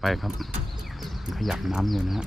ไปครับ ขยับน้ำอยู่นะฮะ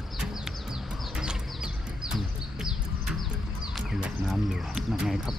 ขยับน้ำอยู่นั่นไงครับ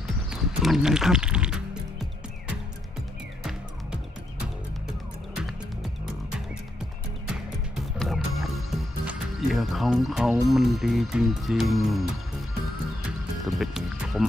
นั่นไงครับเหยื่อของเขามันดีจริงๆตัวเป็นคม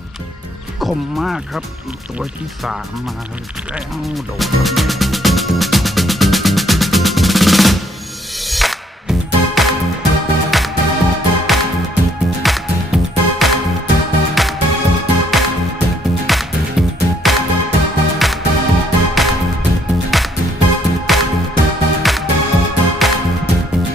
คมมากครับ ตัวที่สามมาแล้วโดด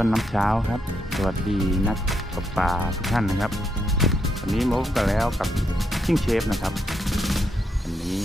ช่อนน้ำเช้าครับ สวัสดีนักตกปลาทุกท่านนะครับ วันนี้มาพบกันแล้วกับชิ่งเชฟนะครับ วันนี้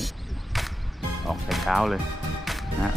ออกแต่เช้าเลยนะ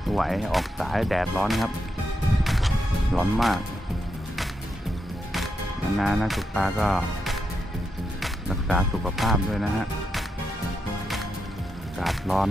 ไม่ไหวออกสายแดดร้อนครับ ร้อนมากนานๆนักตกปลาก็รักษาสุขภาพด้วยนะฮะอากาศร้อน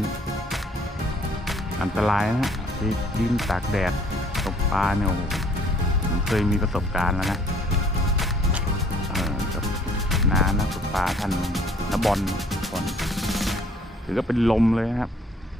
อันตรายนะฮะ ที่ยืนตากแดดตกปลาเนี่ยผมเคยมีประสบการณ์แล้วนะเออกับน้านะตกปลาท่านนบอลบอลถือก็เป็นลมเลยนะครับ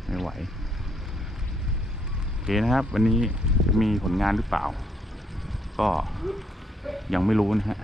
ไม่ไหวโอเคนะครับ วันนี้จะมีผลงานหรือเปล่า ก็ยังไม่รู้นะฮะ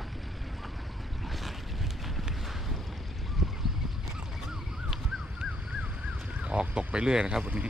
ออกตกไปเรื่อยนะครับวันนี้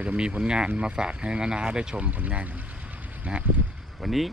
ก็จะมีผลงานมาฝากให้นานาได้ชมผลงานกันนะฮะวันนี้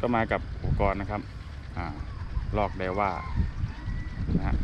ก็มากับอุปกรณ์นะครับอลอกได้ว่านะฮะ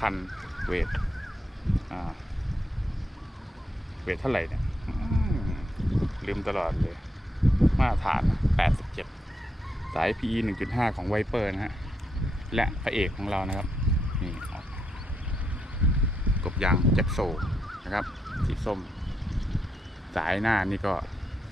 คันเวทเวทเท่าไหร่เนี่ยลืมตลอดเลย มาตรฐาน 87 สาย PE 1.5 ของไวเปอร์นะฮะ และพระเอกของเรานะครับ นี่กกบยางแจ็คโซนะครับ สีส้ม สายหน้านี่ก็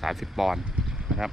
สามสิบปอนด์นะครับ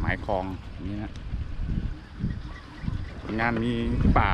หมายคลองอย่างนี้นะงานมีเปล่า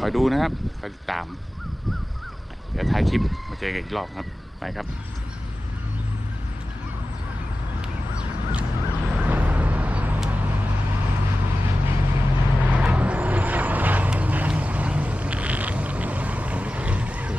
คอยดูนะครับคอยติดตามเดี๋ยวท้ายคลิปมาเจอกันอีกรอบครับ ไปครับ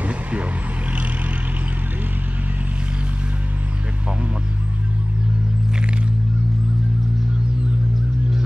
นิดเดียวได้ของหมด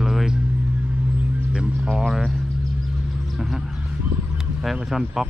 เลย เต็มคอเลยนะฮะใช้ปลาช่อนป๊อก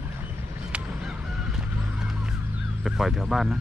ไปปล่อยแถวบ้านนะ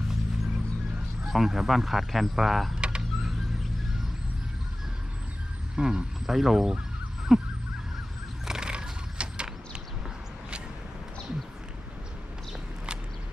คลองแถวบ้านขาดแคลนปลา อืมไซโล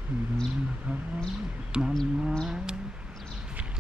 มนะครับมันมา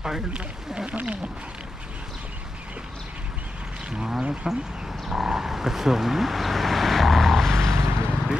ไปแล้วมาแล้วครับกระสงเดี๋ยวดิ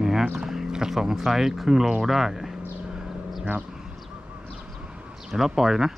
นี่ฮะ กระสงไซส์ครึ่งโลได้ครับ เดี๋ยวเราปล่อยนะ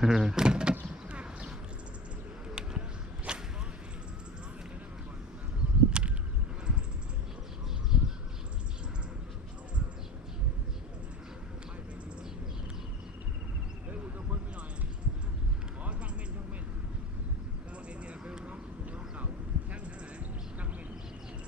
เออ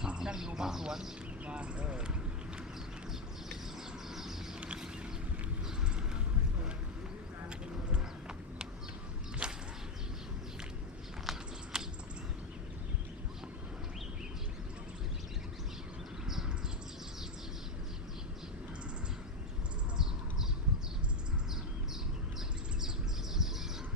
สามสาม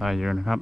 ได้อยู่นะครับ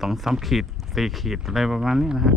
สองสามขีดสี่ขีดอะไรประมาณนี้นะฮะ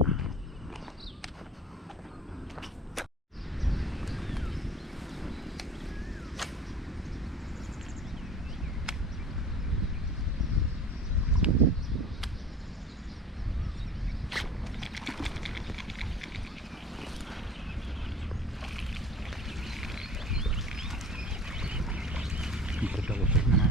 มันจะโดดไปไหน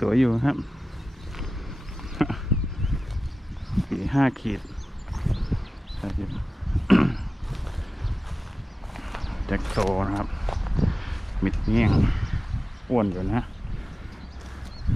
สวยอยู่ครับสี่ห้าขีดแจ็คโซนะครับ มิดเงี้ยงอ้วนอยู่นะ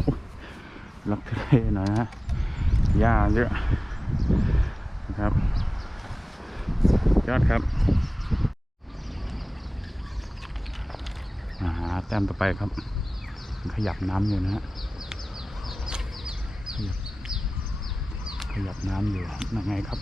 อุ๊ยลักเทเลหน่อยนะหญ้าเยอะนะครับยอดครับอาหาแต้มต่อไปครับ ขยับน้ำอยู่นะฮะขยับขยับน้ำอยู่ยังไงครับ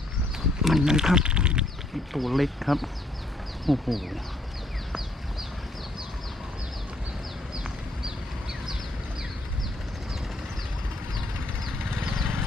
มันไงครับไอ้ตัวเล็กครับ โอ้โห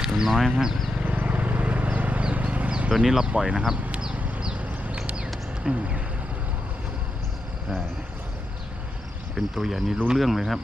ตัวน้อยนะฮะ ตัวนี้เราปล่อยนะครับอืมใช่เป็นตัวใหญ่นี่รู้เรื่องเลยครับ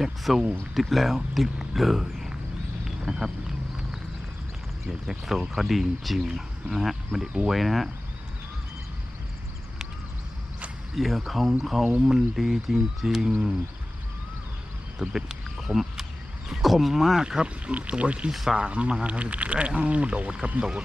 จ็คโซติดแล้วติดเลยนะครับเดี๋ยวแจ็คโซเขาดีจริงนะฮะไม่ได้อวยนะฮะเหยื่อของเขามันดีจริงๆตัวเบ็ดคมคมมากครับ ตัวที่สามมาแล้วโดดครับโดด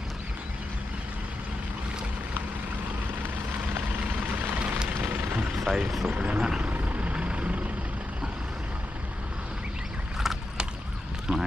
ใส่สวยนะมา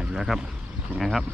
อีกแล้วครับยังไงครับ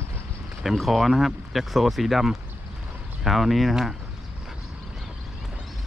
เต็มคอนะครับแจ็คโซสีดำเช้านี้นะฮะ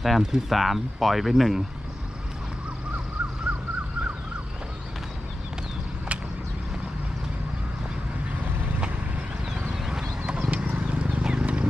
แต้มที่สามปล่อยไปหนึ่ง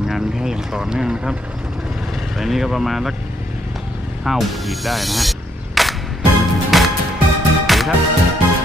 งานแค่อย่างต่อเนื่องนะครับ แต่นี่ก็ประมาณสักห้าขีดได้นะฮะดีครับ